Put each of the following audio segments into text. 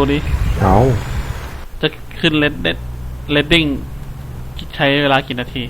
ดูดิ เอาจะขึ้นเลดเดเลดดิ้งใช้เวลากี่นาที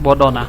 โบทโดนนะ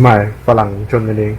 ไม่ฝรั่งชนกันเอง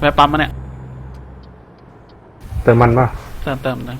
แวะปั๊มมาเนี่ยแต่มันปะเติมเติมเติม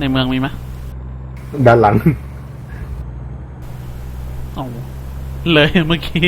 ในเมืองมีไหม ด้านหลังโอ้โหเลยเมื่อกี้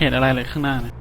เห็นอะไรเลยข้างหน้าเนี่ย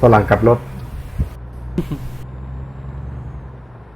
ฝรั่งกลับรถ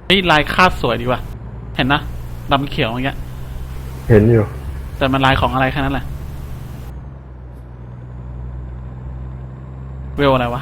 เฮ้ยลายคาดสวยดีว่ะ เห็นนะดำเขียวอย่างเงี้ย เห็นอยู่ แต่มันลายของอะไรแค่นั้นแหละ เวลอะไรวะ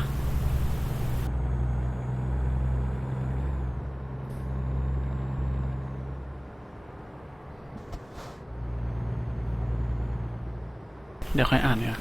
เดี๋ยวค่อยอ่านเนี่ย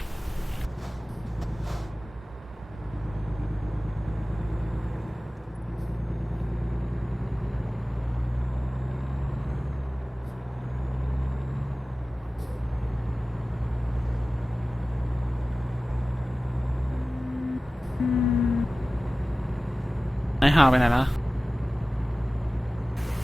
ไอฮาวไปไหนละ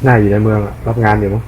หน้าอยู่ในเมืองอะรับงานอยู่มั้ง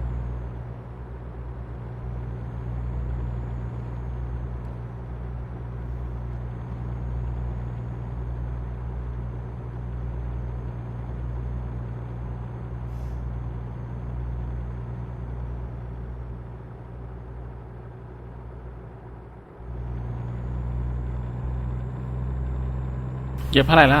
เหยียบเท่าไหร่ละ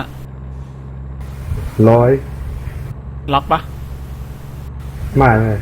ร้อยล็อกปะไม่ไม่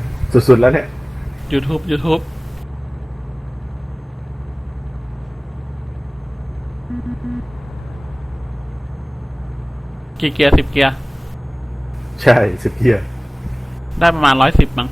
สุดๆแล้วเนี่ย YouTube YouTube กี่เกียร์สิบเกียร์ ใช่สิบเกียร์ ได้ประมาณร้อยสิบมั้ง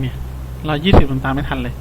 เท่าไหร่เนี่ยร้อยยี่สิบตามไม่ทันเลย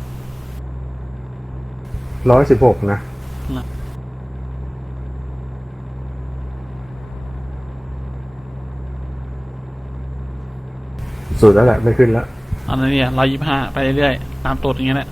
ร้อยสิบหกนะละสุดแล้วแหละไม่ขึ้นแล้วอันนี้เนี่ยร้อยยี่ห้าไปเรื่อยๆตามตัวอย่างเงี้ยแหละ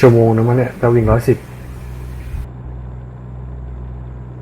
ชั่วโมงนึงมั้งเนี่ยถ้าวิ่งร้อยสิบ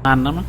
อันนะมั้ง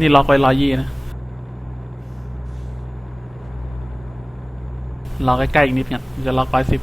นี่ล็อกไว้ร้อยยี่นะรอใกล้ๆอีกนิดเนี่ยจะล็อกร้อยสิบ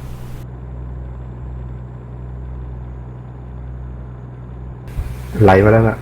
ไหลมาแล้วน่ะ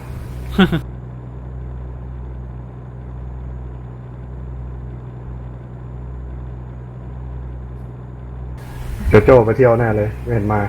โจโจ้ไปเที่ยวแน่เลยไม่เห็นมา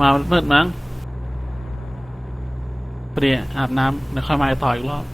มามืดมั้งพอดีอาบน้ำเดี๋ยวค่อยมาต่ออีกรอบ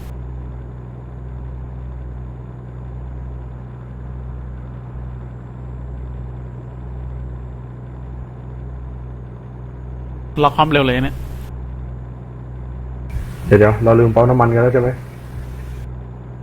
ล็อกความเร็วเลยเนี่ย เดี๋ยวเดี๋ยวเราลืมเป้าน้ำมันกันแล้วใช่ไหม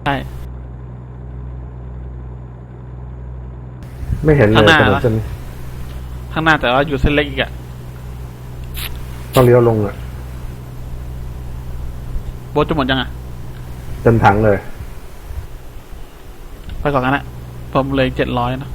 ใช่ ไม่เห็นเลยข้างหน้า ถนนเหรอเส้น ข้างหน้าแต่ว่าอยู่เส้นเล็กอีกอะต้องเลี้ยวลงอะโบทจะหมดยังอะเต็มถังเลย ไปก่อนกันนะผมเลยเจ็ดร้อยนะ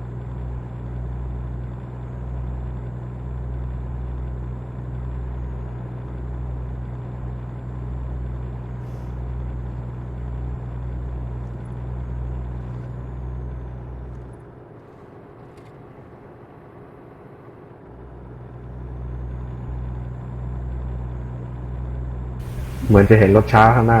เหมือนจะเห็นรถช้าข้างหน้า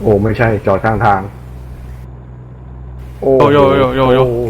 โอ้ไม่ใช่ จอดข้างทาง โอ้โยโยโยโยอ้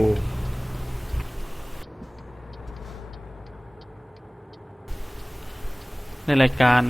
ในรายการ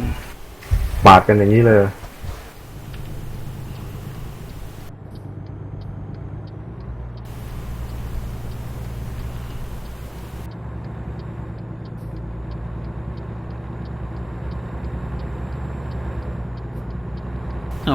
ปาดกันอย่างนี้เลย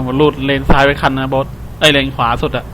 มันรูดเลนซ้ายไปคันนะบอสไอเลนขวาสุดอะ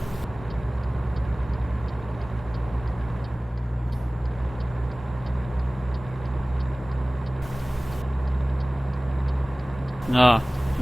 เอ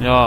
อย่อ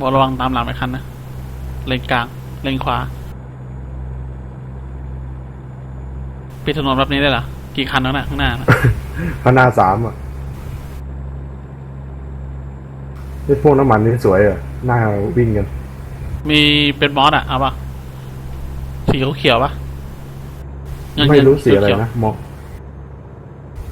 บอกระวังตามหลังไปคันนะ เลนกลาง เลนขวา ปิดถนนแบบนี้ได้เหรอ กี่คันแล้วนะข้างหน้านะข้างหน้าสามอะนี่พวกน้ำมันนี่สวยอะหน้าวิ่งกัน มีเป็นมอสอะเอาปะสีเขียวๆปะเงินไม่รู้เงินสีอะไรเขียวนะมอง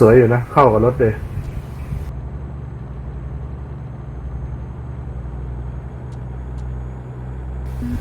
สวยอยู่นะ เข้ากับรถเลย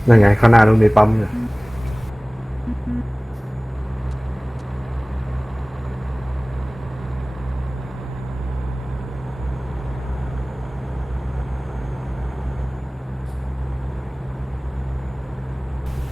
นั่นไงข้างหน้านู้นมีปั๊มเนี่ย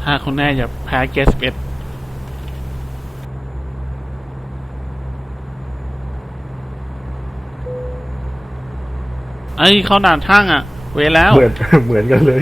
ถ้าคุณแน่อย่าแพ้เกสเอ็ดไอ้ยเข้าด่านช่างอะเวแล้ว เหมือนเหมือนกันเลย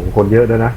โหคนเยอะด้วยนะ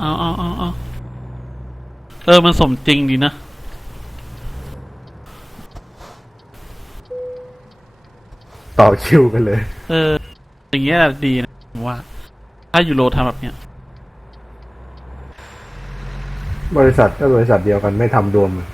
เอาเอาเอาเอาเออ มันสมจริงดีนะ ต่อคิวกันเลย เออ อย่างเงี้ยแหละดีนะผมว่า ถ้ายูโรทำแบบเนี้ย บริษัทก็บริษัทเดียวกันไม่ทำรวมเลย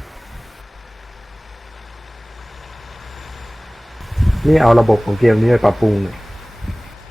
นี่เอาระบบของเกมนี้ไปปรับปรุงเนี่ย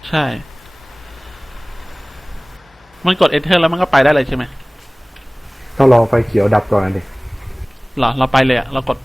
ใช่ มันกด enter แล้วมันก็ไปได้เลยใช่ไหมต้องรอไฟเขียวดับก่อนดิเหรอเราไปเลยอะเรากด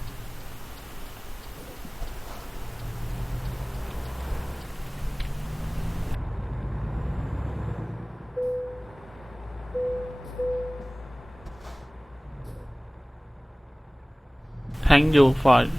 แทงยูฟอร์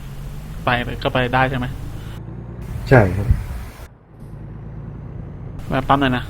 ไปเลยก็ไปได้ใช่ไหมใช่ครับแวะปั๊มหน่อยนะ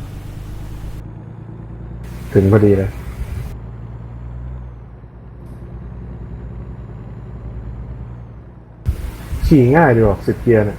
ถึงพอดีเลยขี่ง่ายดีออกสิบเกียร์เนี่ย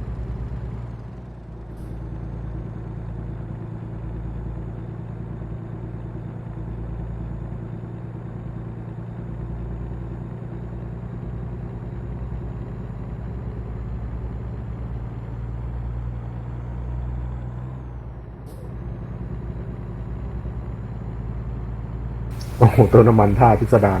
โอ้โหตัวน้ำมันท่าพิสดาร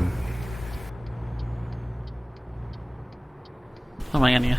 ทำไมอันนี้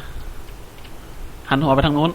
หันหัวไปทางนู้น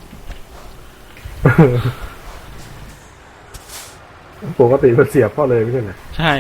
ปกติมันเสียบเข้าเลยไม่ใช่เหรอใช่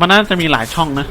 มันน่าจะมีหลายช่องนะ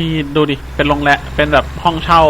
มีดูดิ เป็นโรงแรมเป็นแบบห้องเช่า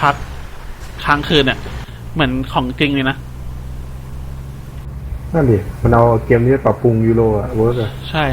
พักค้างคืนเนี่ยเหมือนของจริงเลยนะ นั่นดิมันเอาเกมนี้ไปปรับปรุงยูโรอะเวิร์กอะใช่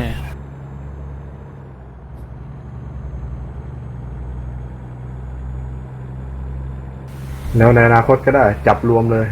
แล้วในอนาคตก็ได้ จับรวมเลย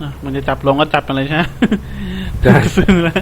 อะมันจะจับลงก็จับกันเลยใช่ไหม ใช่ ซื้อนะ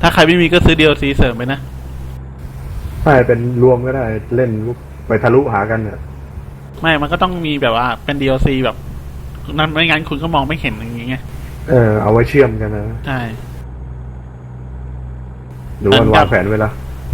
ถ้าใครไม่มีก็ซื้อ DLC เสริมไปนะ ไม่เป็นรวมก็ได้เล่นไปทะลุหากันเนี่ยไม่ มันก็ต้องมีแบบว่าเป็น DLC แบบ นั้นไม่งั้นคุณก็มองไม่เห็นอย่างเงี้ยเออ เอาไว้เชื่อมกันนะใช่หรือว่าเหมือนกับวางแผนไว้แล้ว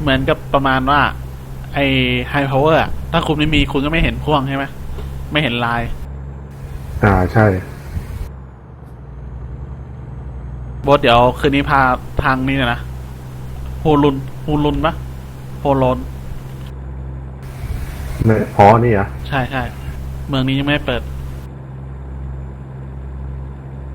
เหมือนกับประมาณว่า ไอ้ High Power อะถ้าคุณไม่มีคุณก็ไม่เห็นพ่วงใช่ไหมไม่เห็นลาย อ่าใช่โบทเดี๋ยวคืนนี้พาทางนี้หน่อยนะโฮลุนโฮลุนปะ โฮลนไม่อ๋อนี่อะใช่ใช่เมืองนี้ยังไม่ได้เปิด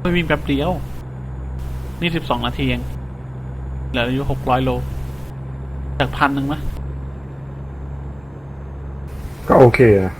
ไม่วิ่งแป๊บเดียว นี่สิบสองนาทีเองเหลืออายุหกร้อยโล จากพันหนึ่งมะก็โอเคนะ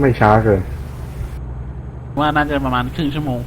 ไม่ช้าเกิน ว่าน่าจะประมาณครึ่งชั่วโมง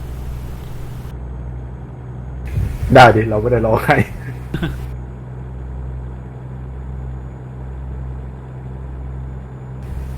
ได้ดิ เราไม่ได้รอใคร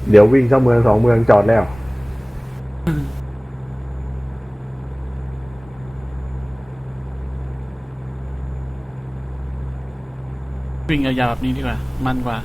เดี๋ยววิ่งเข้าเมืองสองเมืองจอดแล้ว วิ่งยาวๆแบบนี้ดีกว่า มันกว่า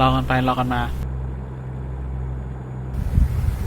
รอกันไป รอกันมา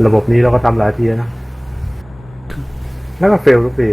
ระบบนี้เราก็ทำหลายทีนะ แล้วก็เฟลทุกปี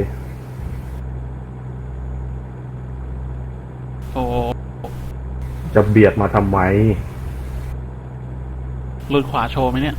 โอ้จะเบียดมาทำไมลุดขวาโชว์ไหมเนี่ย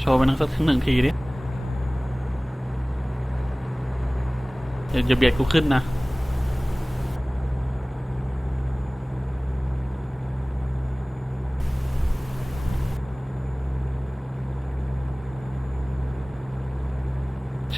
โชว์ไปทั้งสักหนึ่งทีดิเดี๋ยวจะเบียดกูขึ้นนะ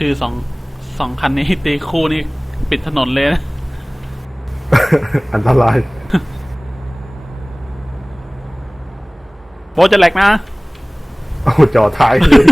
ชื่อสองสองคันนี้ตีคู่นี่ปิดถนนเลยนะ อันตราย โบทจะแหลกนะเอาจอดท้ายเลย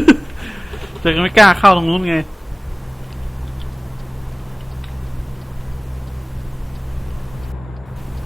จะไม่กล้าเข้าตรงนู้นไง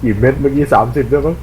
กี่เม็ดเมื่อกี้สามสิบด้วยมั้ง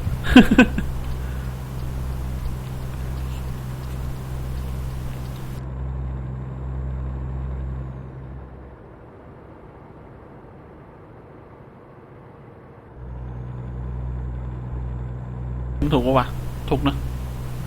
ถูกปะวะถูกนะ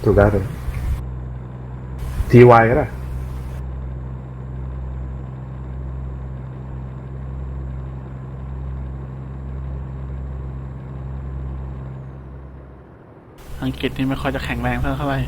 ถูกได้เลยทีวายก็ได้ อังกฤษนี่ไม่ค่อยจะแข็งแรงเท่าไหร่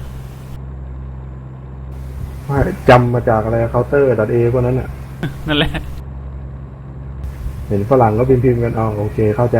ไม่จำมาจากอะไรเคาน์เตอร์ดัดเอพวกนั้นอะ นั่นแหละ เห็นฝรั่งก็พิมพ์พิมพ์กันอ๋อโอเคเข้าใจ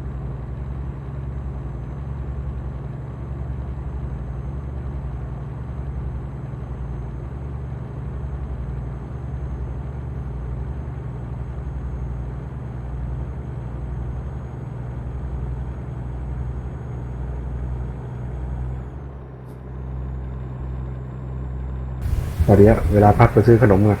ตอนนี้เวลาพักไปซื้อขนมกัน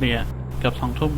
เนี่ยเกือบสองทุ่ม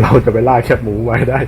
เราจะไปล่าแคบหมูไว้ได้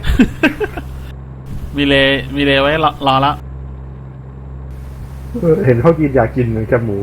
มีเลมีเลไว้รอรอแล้วเออเห็นเขากินอยากกินเหมือนแคบหมู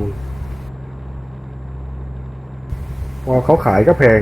พอเขาขายก็แพง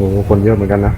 อ้โหคนเยอะเหมือนกันนะ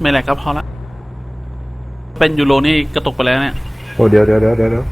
ไม่แหลกก็พอละ เป็นยูโรนี่กระตุกไปแล้วเนี่ย โอ้เดี๋ยวเดี๋ยวเดี๋ยวเดี๋ยวเดี๋ยว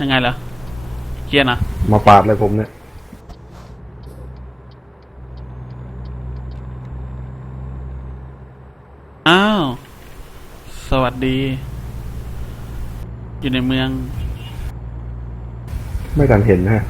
ยังไงล่ะเกียร์นะมาปาดเลยผมเนี่ย อ้าว สวัสดี อยู่ในเมือง ไม่ทันเห็นนะ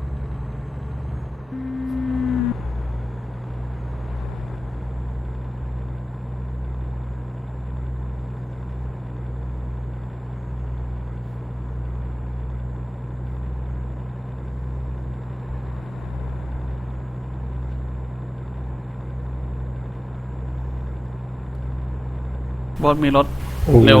บอสมีรถโอ้โหเร็ว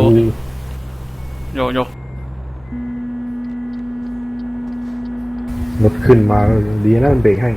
โยโยรถขึ้นมาดีนะมันเบรกให้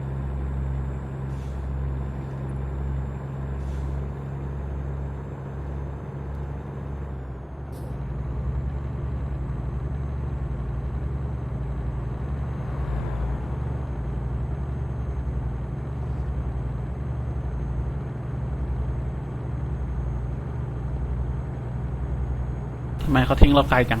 ทำไมเขาทิ้งเราไกลจัง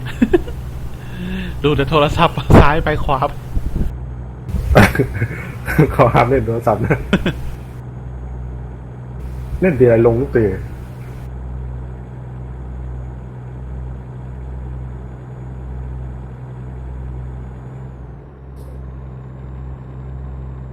ดูแต่โทรศัพท์ซ้ายไปขวาเขาห้ามเล่นโทรศัพท์นะเล่นทีไรลงทุกตี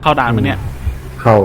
เข้าด่านมันเนี่ย เข้า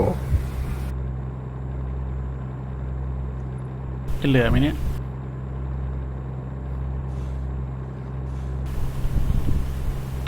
จะเหลือไหมเนี่ย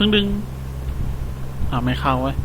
ตึงดึงอ่าไม่เข้าเว้ย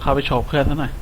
เข้าไปโฉบเพื่อนซะหน่อย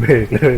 เบรกเลย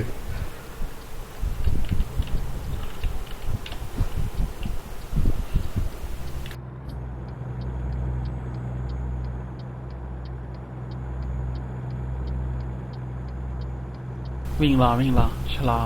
วิ่งรอวิ่งรอชะลอ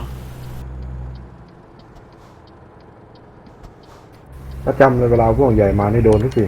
ประจำเลยเวลาพวกใหญ่มานี่โดนทุกที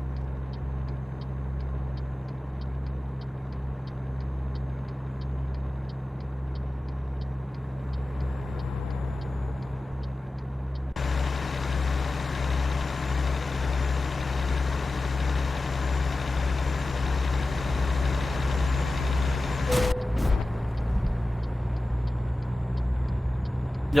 โย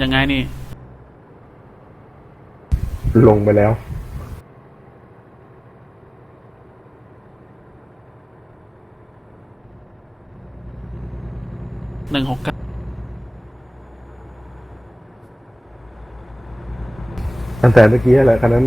ยังไงนี่ ลงไปแล้ว หนึ่งหกเก้าตั้งแต่เมื่อกี้แหละคันนั้น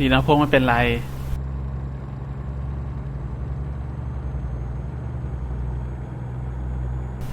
ดีนะพวกไม่เป็นไร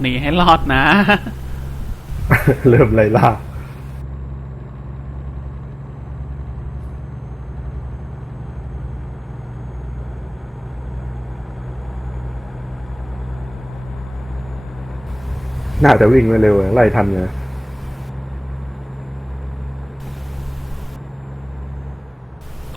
หนีให้รอดนะ เริ่มไล่ล่าน่าจะวิ่งไม่เร็วอะไล่ทันเลย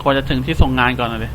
ควรจะถึงที่ส่งงานก่อนเลย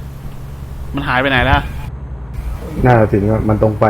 มันหายไปไหนแล้ว น่าจะถึงว่ามันตรงไป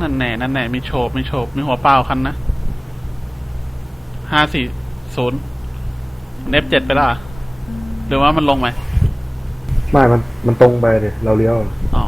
นั่นแน่ นั่นแน่ มีโฉบมีโฉบมีหัวเปล่าคันนะห้าสี่ศูนย์เนฟเจ็ดไปและหรือว่ามันลงไหม ไม่ มัน มันตรงไปเลยเราเลี้ยว อ๋อ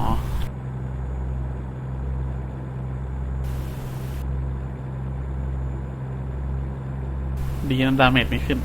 ดีนะดาเมจไม่ขึ้น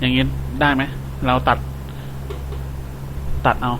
อย่างงี้ ได้ไหม เราตัด ตัดเอา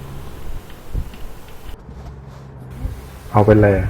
เอาเป็นเลยอะ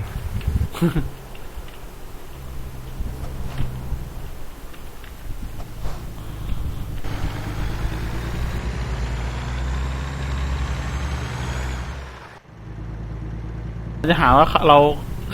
จะหาว่าเรา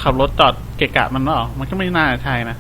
ขับรถจอดเกะกะมันหรอ มันก็ไม่น่าใช่นะ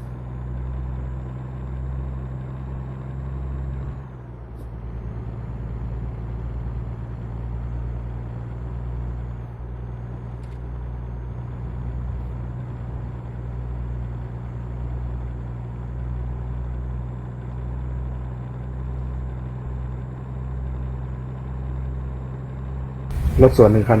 รถสวนหนึ่งคัน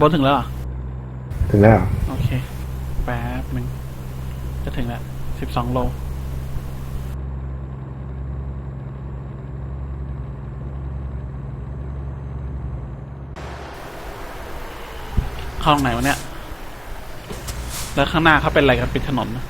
บนถึงแล้วเหรอถึงแล้ว โอเค แป๊บหนึ่งจะถึงแล้วสิบสองโล เข้างไหนวะเนี่ย แล้วข้างหน้าเขาเป็นอะไรกันเปิดถนนนะ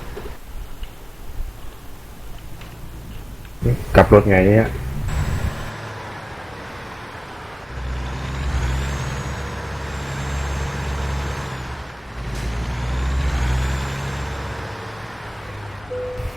กลับรถไงเนี่ย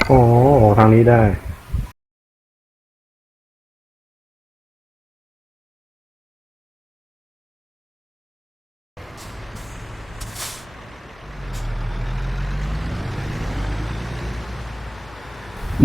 โอ้ทางนี้ได้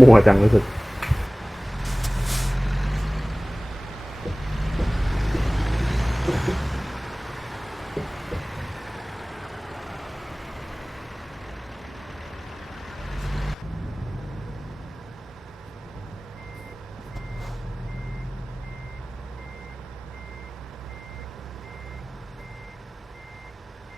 มัวจังรู้สึก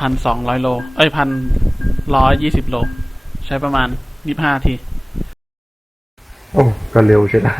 พันสองร้อยโล เอ้ยพันร้อยยี่สิบโล ใช้ประมาณยี่ห้าที โอ้ก็เร็วใช่ได้